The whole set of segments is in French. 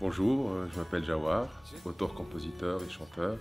Bonjour, euh, je m'appelle Jawar, auteur, compositeur et chanteur.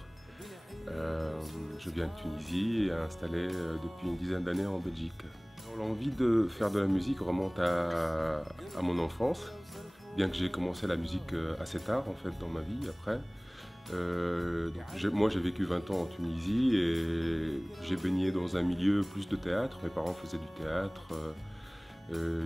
Euh, je viens de Tunisie et installé euh, depuis une dizaine d'années en Belgique. L'envie de faire de la musique remonte à, mon enfance, bien que j'ai commencé la musique assez tard en fait dans ma vie après. moi j'ai vécu 20 ans en Tunisie et j'ai baigné dans un milieu plus de théâtre. Mes parents faisaient du théâtre.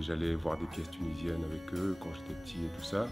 J'allais voir des pièces tunisiennes avec eux quand j'étais petit et tout ça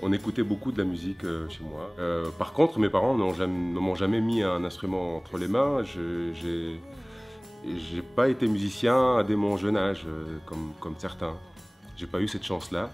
on écoutait beaucoup de la musique euh, chez moi. Euh, par contre, mes parents ne m'ont jamais mis un instrument entre les mains. Je n'ai pas été musicien dès mon jeune âge, euh, comme, comme certains. J'ai pas eu cette chance-là.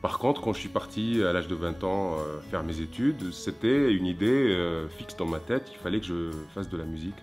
Par contre, quand je suis parti à l'âge de 20 ans faire mes études, c'était une idée fixe dans ma tête, il fallait que je fasse de la musique.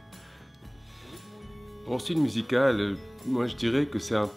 Mon style musical, moi je dirais que c'est un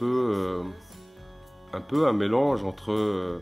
un peu un mélange entre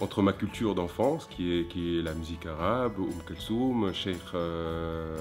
entre ma culture d'enfance, qui est, la musique arabe, Oum Kalsoum, Sheikh euh,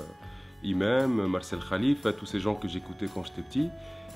Imam, Marcel Khalifa, tous ces gens que j'écoutais quand j'étais petit,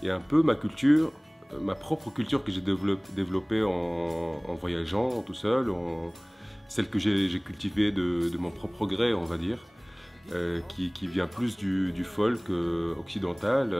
et un peu ma culture, euh, ma propre culture que j'ai développée en, voyageant tout seul, celle que j'ai cultivée de, mon propre gré, on va dire, euh, qui, vient plus du, folk occidental.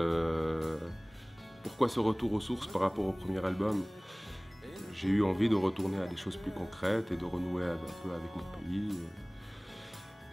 pourquoi ce retour aux sources par rapport au premier album? J'ai eu envie de retourner à des choses plus concrètes et de renouer un peu avec mon pays.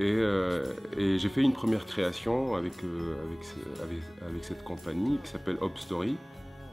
Euh, et, j'ai fait une première création avec, euh, avec, cette compagnie qui s'appelle Hop Story,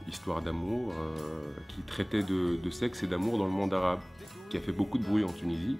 Histoire d'amour, euh, qui traitait de, sexe et d'amour dans le monde arabe, qui a fait beaucoup de bruit en Tunisie,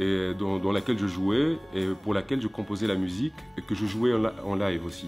et dans, laquelle je jouais et pour laquelle je composais la musique et que je jouais en, live aussi.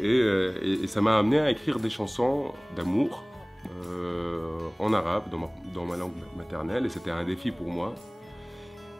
et ça m'a amené à écrire des chansons d'amour euh, en arabe, dans ma, langue maternelle, et c'était un défi pour moi.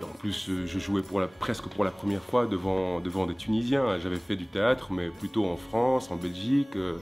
en plus, euh, je jouais presque pour la première fois devant, des Tunisiens. J'avais fait du théâtre, mais plutôt en France, en Belgique. Euh,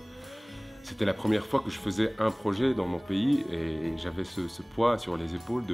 c'était la première fois que je faisais un projet dans mon pays et j'avais ce, poids sur les épaules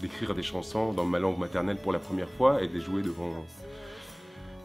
d'écrire des chansons dans ma langue maternelle pour la première fois et de les jouer devant.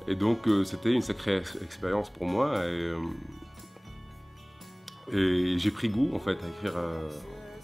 Et donc c'était une sacrée expérience pour moi. Et, j'ai pris goût en fait à écrire euh,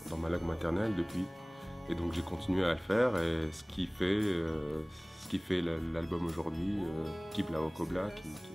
dans ma langue maternelle depuis. Et donc j'ai continué à le faire et ce qui fait, euh, ce qui fait l'album aujourd'hui, euh, Kibla Okobla, qui, qui...